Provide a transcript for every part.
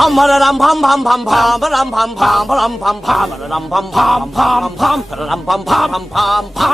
พัมพะระดำพัมพัมพัมพามพะรำพัมพามพะรำพัมพามพะระดำพัมพามพามพามพะระดำพัมพามพัมพามพา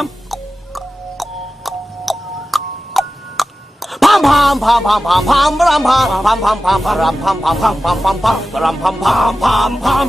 มพามพามพามพามพามพามพะรำพามพามพามพามพะรำพัมพามพามพามพามพามพะรำพัมพามพามพาม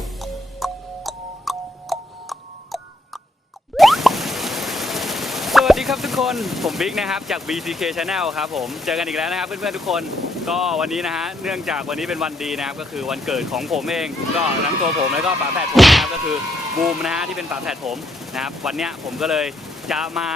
สวัสดีครับทุกคน ผมบิ๊กนะครับ จาก BCK Channel ครับผม เจอกันอีกแล้วนะครับเพื่อนๆทุกคน ก็วันนี้นะฮะเนื่องจากวันนี้เป็นวันดีนะครับก็คือวันเกิดของผมเอง ก็ทั้งตัวผมแล้วก็ฝาแฝดผมนะครับก็คือบูมนะฮะที่เป็นฝาแฝดผมนะครับวันเนี้ยผมก็เลยจะมา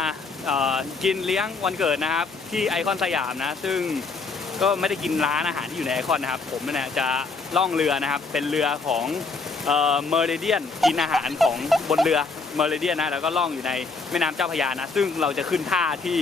เอ่อกินเลี้ยงวันเกิดนะครับ ที่ไอคอนสยามนะซึ่งก็ไม่ได้กินร้านอาหารที่อยู่ในไอคอนนะครับ ผมเนี่ยจะล่องเรือนะครับเป็นเรือของเอ่อเมอริเดียนกินอาหารของบนเรือเมอริเดียนนะแล้วก็ล่องอยู่ในแม่น้ำเจ้าพระยานะซึ่งเราจะขึ้นท่าที่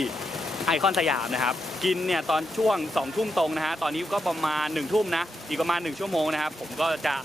ไอคอนสยามนะครับ กินเนี่ยตอนช่วง2องทุ่มตรงนะฮะ ตอนนี้ก็ประมาณ1นึ่ทุ่มนะ อีกประมาณ 1 ชั่วโมงนะครับ ผมก็จะ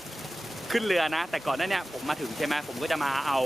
ขึ้นเรือนะ แต่ก่อนหน้าเนี้ผมมาถึงใช่ไหมผมก็จะมาเอา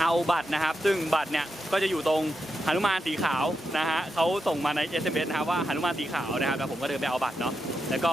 เอาบัตรนะครับ ซึ่งบัตรเนี่ยก็จะอยู่ตรงหนุมานสีขาวนะฮะเขาส่งมาใน SMS นะครับว่าหนุมานสีขาวนะครับแล้วผมก็เดินไปเอาบัตรเนาะ แล้วก็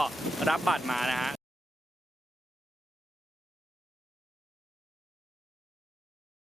รับบัตรมานะฮะ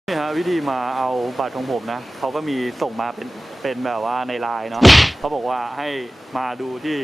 นี่ฮะวิธีมาเอาบัตรของผมนะเขาก็มีส่งมาเป็นเป็นแบบว่าในไลน์เนาะเขาบอกว่าให้มาดูที่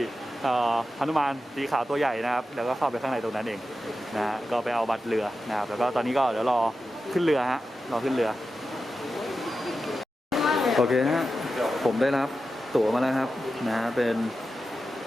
เอ่อหนุมานสีขาวตัวใหญ่นะครับ แล้วก็เข้าไปข้างในตรงนั้นเองนะฮะก็ไปเอาบัตรเรือนะครับแล้วก็ตอนนี้ก็เดี๋ยวรอขึ้นเรือฮะรอขึ้นเรือโอเคฮะผมได้รับตั๋วมาแล้วครับนะฮะเป็น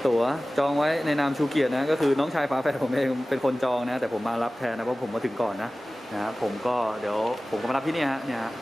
ตั๋วจองไว้ในนามชูเกียรตินะก็คือน้องชายฝาแฝดผมเองเป็นคนจองนะ แต่ผมมารับแทนนะเพราะผมมาถึงก่อนนะ นะผมก็เดี๋ยวผมก็มารับที่นี่ฮะเนี่ยฮะ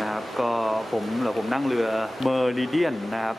นะครับก็ผมเดี๋ยวผมนั่งเรือเมอริเดียนนะครับ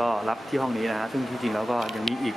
ก็รับที่ห้องนี้นะฮะซึ่งที่จริงแล้วก็ยังมีอีก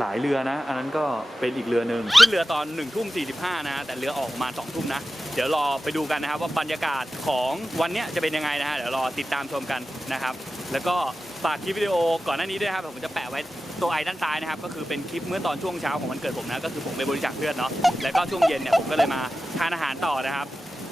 หลายเรือนะ อันนั้นก็เป็นอีกเรือหนึ่งขึ้นเรือตอน1นึ่ทุ่มสีนะแต่เรือออกประมาณ2องทุ่มนะ เดี๋ยวรอไปดูกันนะครับว่าบรรยากาศของวันเนี้ยจะเป็นยังไงนะฮะเดี๋ยวรอติดตามชมกันนะครับ แล้วก็ฝากคลิปวิดีโอก่อนหน้านี้ด้วยครับผมจะแปะไว้ ตัวไอด้านซ้ายนะครับก็คือเป็นคลิปเมื่อตอนช่วงเช้าของวันเกิดผมนะก็คือผมไปบริจาคเลือดเนาะแล้วก็ช่วงเย็นเนี่ยผมก็เลยมาทานอาหารต่อนะครับ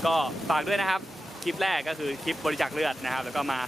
ก็ฝากด้วยนะครับคลิปแรกก็คือคลิปบริจาคเลือดนะครับ แล้วก็มา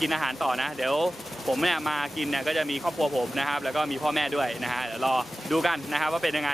กินอาหารต่อนะ เดี๋ยวผมเนี่ยมากินเนี่ยก็จะมีครอบครัวผมนะครับ แล้วก็มีพ่อแม่ด้วยนะฮะเดี๋ยวรอดูกันนะครับว่าเป็นยังไง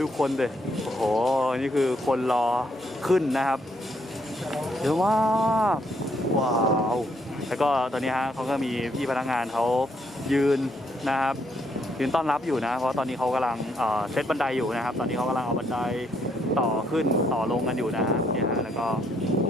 ดูคนเดิโอ้โห นี่คือคนรอขึ้นนะครับเยอะมากว้าว แล้วก็ตอนนี้ฮะเขาก็มีพี่พนักงานเขายืนนะครับ ยืนต้อนรับอยู่นะ เพราะตอนนี้เขากำลังเอ่อเซตบันไดอยู่นะครับ ตอนนี้เขากำลังเอาบันไดต่อขึ้นต่อลงกันอยู่นะฮะเนี่ยฮะแล้วก็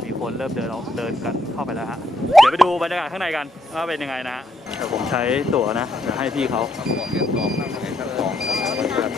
มีคนเริ่มเดินเดินกันเข้าไปแล้วฮะ เดี๋ยวไปดูบรรยากาศข้างในกันว่าเป็นยังไงนะฮะ เดี๋ยวผมใช้ตั๋วนะเดี๋ยวให้พี่เขาว้าว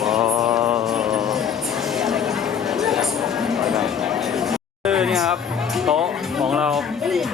เออ นี่ครับ โต๊ะของเรา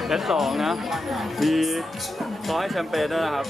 เอสสองนะ มีซอยแชมเปญด้วยนะครับ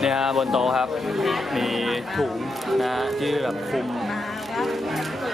เนี่ยบนโต๊ะครับ มีถุงนะฮะที่แบบคุม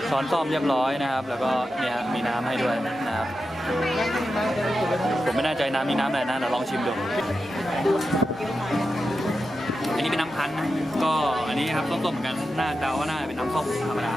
ช้อนซ่อมเรียบร้อยนะครับ แล้วก็เนี่ยมีน้ำให้ด้วยนะครับ ผมไม่แน่ใจน้ำมีน้ำอะไรนะเดี๋ยวลองชิมดู เป็นน้ำพันธุ์นะก็อันนี้ครับส้มๆเหมือนกันน่าเดาว่าน่าจะเป็นน้ำส้มธรรมดา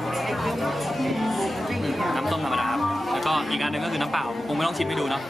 น้ำส้มธรรมดาครับแล้วก็อีกอันหนึ่งก็คือน้ำเปล่าคงไม่ต้องชิมให้ดูเนาะ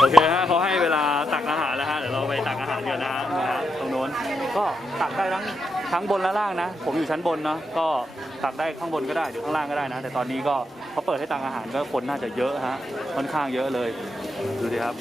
โอเคฮะเขาให้เวลาตักอาหารแล้วฮะเดี๋ยวเราไปตักอาหารกันนะฮะนะฮะตรงโน้นก็ตักได้ทั้งทั้งบนและล่างนะ ผมอยู่ชั้นบนเนาะก็ตักได้ข้างบนก็ได้หรือข้างล่างก็ได้นะ แต่ตอนนี้ก็เขาเปิดให้ตักอาหารก็คนน่าจะเยอะฮะค่อนข้างเยอะเลยดูดิครับ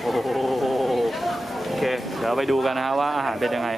โอ้โหโอเค เดี๋ยวไปดูกันนะฮะว่าอาหารเป็นยังไง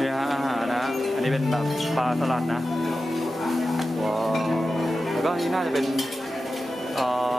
นี่ฮะอาหารนะ อันนี้เป็นแบบปลาสลัดนะว้าวแล้วก็นนี้น่าจะเป็นเอ่อ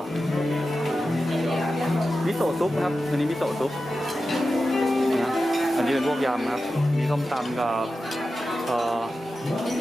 มิโซะซุปครับ อันนี้มิโซะซุปนะอันนี้เป็นพวกยำครับ มีส้มตำกับเอ่อ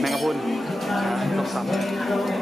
แมงกะพรุนนะส้มตำ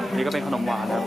อันนี่ก็เป็นขนมหวานครับ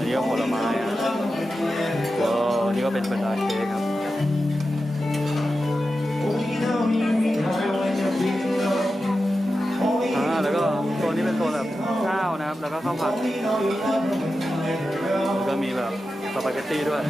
นี่ก็ผลไม้อะแล้วนี่ก็เป็นบรรดาเค้กครับแล้วก็โซนนี้เป็นโซนแบบข้าวนะครับ แล้วก็ข้าวผัดแล้วก็มีแบบสปาเกตตี้ด้วย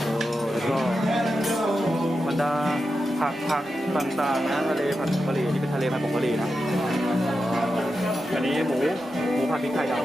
โอ้แล้วก็บรรดาผักผักต่างๆนะทะเลผัดกะหรี่นี่เป็นทะเลผัดผงกะหรี่นะอันนี้หมู ผัดพริกไทยดำ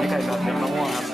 ผีไก่ผัดเป็นมะม่วงครับ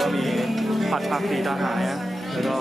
ก็มีผัดผักสีตาหายนะแล้วก็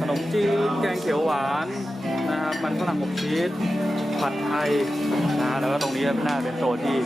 ขนมจีนแกงเขียวหวานนะครับมันฝรั่งอบชีสผัดไทยนะฮะแล้วก็ตรงนี้น่าเป็นโซนที่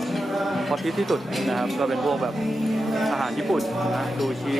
ฮอตฮิตที่สุดนะครับ ก็เป็นพวกแบบอาหารญี่ปุ่นนะซูชิ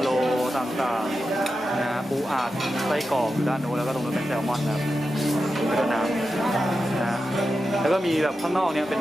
โรต่างๆนะฮะปูอาดไส้กรอกอยู่ด้านโน้นแล้วก็ตรงนู้นเป็นแซลมอนนะครับ แล้วก็น้ำนะฮะแล้วก็มีแบบข้างนอกเนี่ยเป็น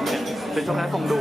เป็นช็อกโกแลตฟองดู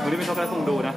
ตรงนี้เป็นช็อกโกแลตฟองดูนะ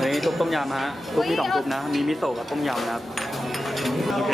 นี่ซุปต้มยำฮะซุปมีสองซุปนะ มีมิโซะกับต้มยำนะครับโอเค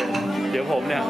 เดี๋ยวผมเนี่ย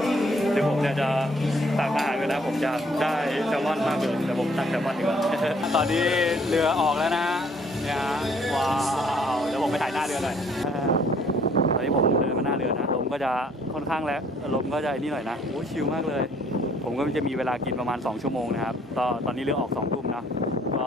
เดี๋ยวผมเนี่ยจะตักอาหารกันนะผมจะได้แซลมอนมากเลยแต่ผมตักแซลมอนดีกว่าตอนนี้เรือออกแล้วนะเนี่ยฮะว้าวเดี๋ยวผมไปถ่ายหน้าเรือหน่อยตอนนี้ผมเดินมาหน้าเรือนะลมก็จะค่อนข้างแล้วลมก็จะไอ้นี่หน่อยนะโอ้ยชิลมากเลย ผมก็จะมีเวลากินประมาณ 2 ชั่วโมงนะครับ ตอนตอนนี้เรือออก2ทุ่มนะก็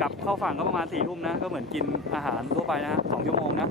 กลับเข้าฝั่งก็ประมาณ4ทุ่มนะ ก็เหมือนกินอาหารทั่วไปนะฮะสองชั่วโมงนะ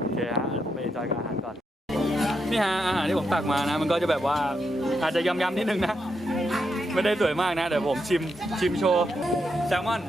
โอเคฮะเดี๋ยวผมไปเอนจอยกับอาหารก่อน นี่ฮะอาหารที่ผมตักมานะ มันก็จะแบบว่าอาจจะยำๆนิดนึงนะ ไม่ได้สวยมากนะ เดี๋ยวผมชิมชิมโชว์แซลมอน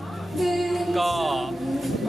ก็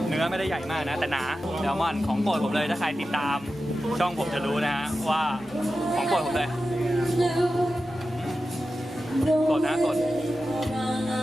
เนื้อไม่ได้ใหญ่มากนะ แต่หนาแซลมอนของโปรดผมเลยถ้าใครติดตาม ช่องผมจะรู้นะฮะว่าของโปรดผมเลย สดนะสด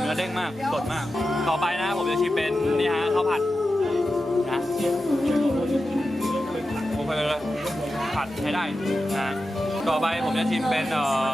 เนื้อเด้งมากสดมาก ต่อไปนะผมจะชิมเป็นนี่ฮะข้าวผัดนะโอเคเลยผัดใช้ได้นะฮะต่อไปผมจะชิมเป็นเอ่อ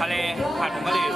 ทะเลผัดผงกะหรี่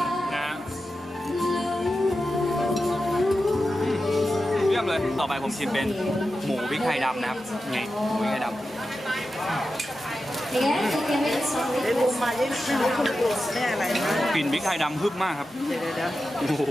ต่อไปผมชิมเป็นหมูพริกไทยดำนะครับนี่หมูพริกไทยดได้บูมมายังไม่รู้คนกลัวแน่อะไรนะำกลิ่นพริกไทยดำฮึบมากครับ เดี๋ยวเดี๋ยวโอ้โห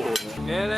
เอเล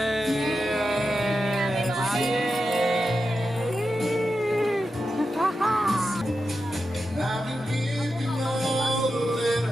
มาเย่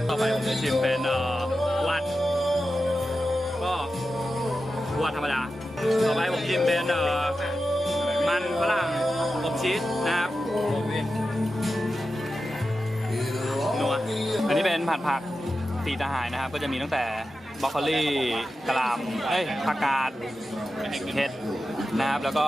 ต่อไปผมจะชิมเป็นเอ่อวัด ก็วัดธรรมดา ต่อไปผมชิมเป็นเอ่อ มันฝรั่งอบชีสนะครับนัวอันนี้เป็นผัดผักสีทหารนะครับ ก็จะมีตั้งแต่บรอกโคลีกะหล่ำเอ้ยผักกาดเห็ดนะครับ แล้วก็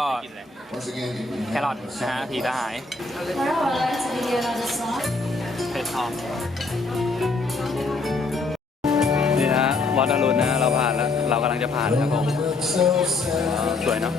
แครอทนะฮะสีทหารเผ็ดหอมนี่นะฮะวัดอรุณนะฮะเราผ่านแล้ว เรากำลังจะผ่านครับผมสวยเนาะ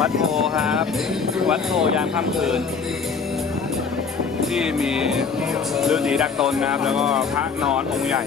วัดโพครับ วัดโพยามค่ำคืน ที่มีฤาษีดักตนนะครับ แล้วก็พระนอนองค์ใหญ่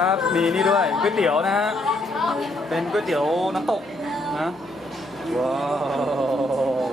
ครับมีนี่ด้วยก๋วยเตี๋ยวนะฮะเป็นก๋วยเตี๋ยวน้ำตกนะว้าว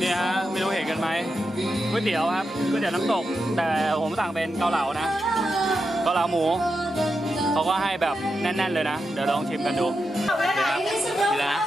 เนี่ยฮะไม่รู้เห็นกันไหมก๋วยเตี๋ยวครับก๋วยเตี๋ยวน้ำตก แต่ผมสั่งเป็นเกาเหลานะเกาเหลาหมู เขาก็ให้แบบแน่น ๆ เลยนะ เดี๋ยวลองชิมกันดูนี่ครับนี่และนะ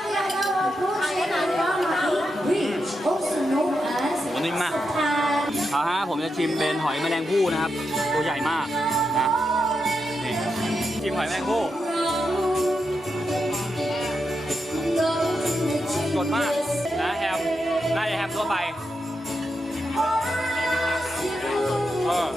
หนิ่มมากเอาฮะผมจะชิมเป็นหอยแมลงภู่นะครับ ตัวใหญ่มากนะนี่ชิมหอยแมลงภู่สดมากนะแฮมน่าจะแฮมทั่วไปเออ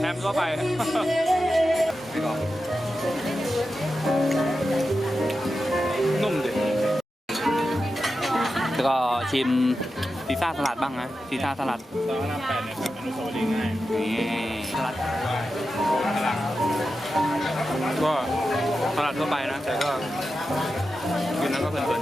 แฮมทั่วไป แล้วก็ชิมซีซ่าสลัดบ้างนะซีซ่าสลัดซอยพระรามแปดเนี่ยครับอนุสาวรีย์ง่ายนี่สลัดก็ตลาดทั่วไปนะ แต่ก็กินแล้วก็เพลิน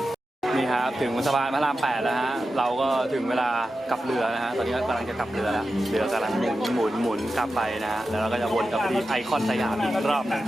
นี่ครับ ถึงสะพานพระรามแปดแล้วฮะ เราก็ถึงเวลากลับเรือนะฮะ ตอนนี้กำลังจะกลับเรือแล้ว เรือกำลังหมุนหมุนหมุนกลับไปนะฮะ แล้วเราก็จะวนกลับไปที่ไอคอนสยามอีกรอบหนึง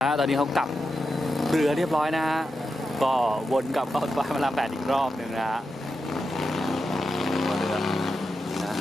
นะฮะตอนนี้เขากลับเรือเรียบร้อยนะฮะ ก็วนกลับเข้าสะพานพระรามแปดอีกรอบหนึ่งนะฮะหัวเรือนะ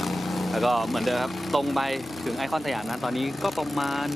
แล้วก็เหมือนเดิมครับตรงไปถึงไอคอนสยามนะตอนนี้ก็ประมาณ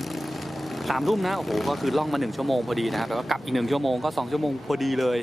สามทุ่มนะโอ้โหก็คือล่องมาหนึ่งชั่วโมงพอดีนะครับแล้วก็กลับอีกหนึ่งชั่วโมงก็สองชั่วโมงพอดีเลย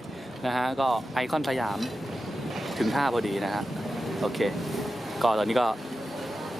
นะฮะก็ไอคอนสยามถึงท่าพอดีนะฮะโอเค ก็ตอนนี้ก็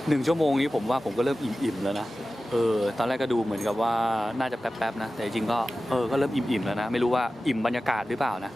หนึ่งชั่วโมงนี้ผมว่าผมก็เริ่มอิ่มๆแล้วนะเออตอนแรกก็ดูเหมือนกับว่าน่าจะแป๊บๆนะแต่จริงก็เออก็เริ่มอิ่มๆแล้วนะ ไม่รู้ว่าอิ่มบรรยากาศหรือเปล่านะ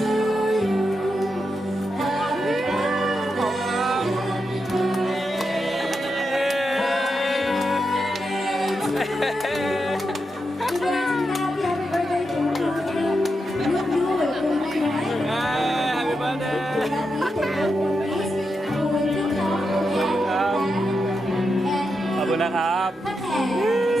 คุณนะครับ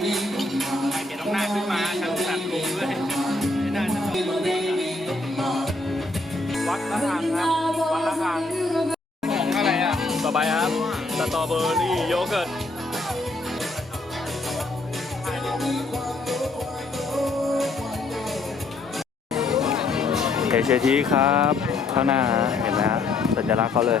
เอเชทีครับข้างหน้าเห็นไหมฮะสัญลักษณ์เขาเลย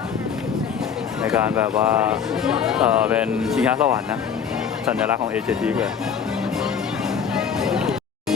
ในการแบบว่าเออเป็นชิงช้าสวรรค์นะสัญลักษณ์ของเอเชทีเลย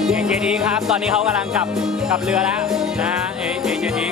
เอเจทีครับ ตอนนี้เขากำลังกลับกลับเรือแล้วนะฮะเอเจที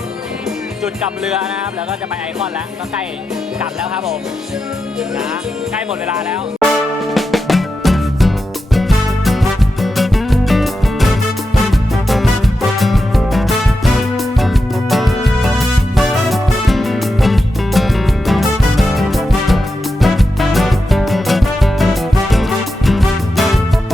จุดกลับเรือนะครับ แล้วก็จะไปไอคอนแล้ว ก็ใกล้กลับแล้วครับผมนะใกล้หมดเวลาแล้ว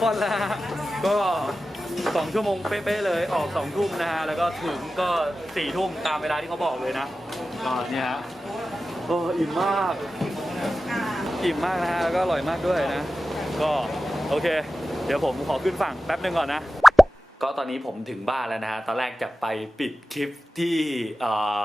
คอนแล้วฮะก็สองชั่วโมงเป๊ะๆเลยออกสองทุ่มนะฮะแล้วก็ถึงก็สี่ทุ่มตามเวลาที่เขาบอกเลยนะก็เนี่ยฮะโอ้อิ่มมาก อิ่มมากนะฮะแล้วก็อร่อยมากด้วยนะ ก็โอเค เดี๋ยวผมขอขึ้นฝั่งแป๊บหนึ่งก่อนนะก็ตอนนี้ผมถึงบ้านแล้วนะฮะตอนแรกจะไปปิดคลิปที่เออ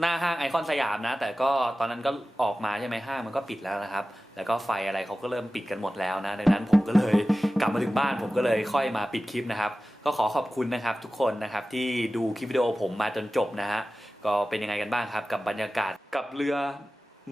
หน้าห้างไอคอนสยามนะ แต่ก็ตอนนั้นก็ออกมาใช่ไหมห้างมันก็ปิดแล้วนะครับ แล้วก็ไฟอะไรเขาก็เริ่มปิดกันหมดแล้วนะ ดังนั้นผมก็เลยกลับมาถึงบ้าน ผมก็เลยค่อยมาปิดคลิปนะครับ ก็ขอขอบคุณนะครับทุกคนนะครับที่ดูคลิปวิดีโอผมมาจนจบนะฮะ ก็เป็นยังไงกันบ้างครับ กับบรรยากาศกับเรือ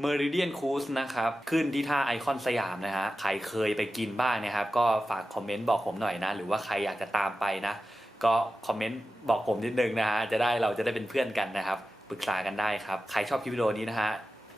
Meridian Cruise นะครับ ขึ้นที่ท่าไอคอนสยามนะฮะ ใครเคยไปกินบ้างนะครับ ก็ฝากคอมเมนต์บอกผมหน่อยนะ หรือว่าใครอยากจะตามไปนะ ก็คอมเมนต์บอกผมนิดนึงนะฮะ จะได้เราจะได้เป็นเพื่อนกันนะครับ ปรึกษากันได้ครับ ใครชอบคลิปวิดีโอนี้นะฮะ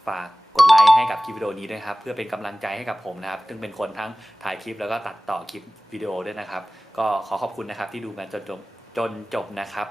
ฝากกดไลค์ให้กับคลิปวิดีโอนี้ด้วยครับ เพื่อเป็นกำลังใจให้กับผมนะครับ ซึ่งเป็นคนทั้งถ่ายคลิปแล้วก็ตัดต่อคลิปวิดีโอด้วยนะครับ ก็ขอขอบคุณนะครับที่ดูมาจนจบจนจบนะครับ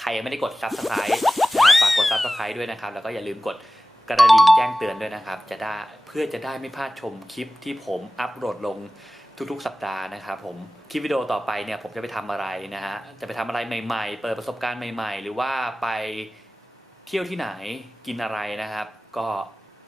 ใครยังไม่ได้กด subscribe นะครับฝากกด subscribe ด้วยนะครับ แล้วก็อย่าลืมกดกระดิ่งแจ้งเตือนด้วยนะครับ จะได้เพื่อจะได้ไม่พลาดชมคลิปที่ผมอัปโหลดลงทุกๆ สัปดาห์นะครับผม คลิปวิดีโอต่อไปเนี่ยผมจะไปทำอะไรนะฮะ จะไปทำอะไรใหม่ ๆ เปิดประสบการณ์ใหม่ ๆ หรือว่าไป เที่ยวที่ไหนกินอะไรนะครับ ก็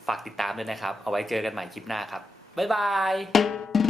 ฝากติดตามด้วยนะครับ เอาไว้เจอกันใหม่คลิปหน้าครับ บ๊ายบาย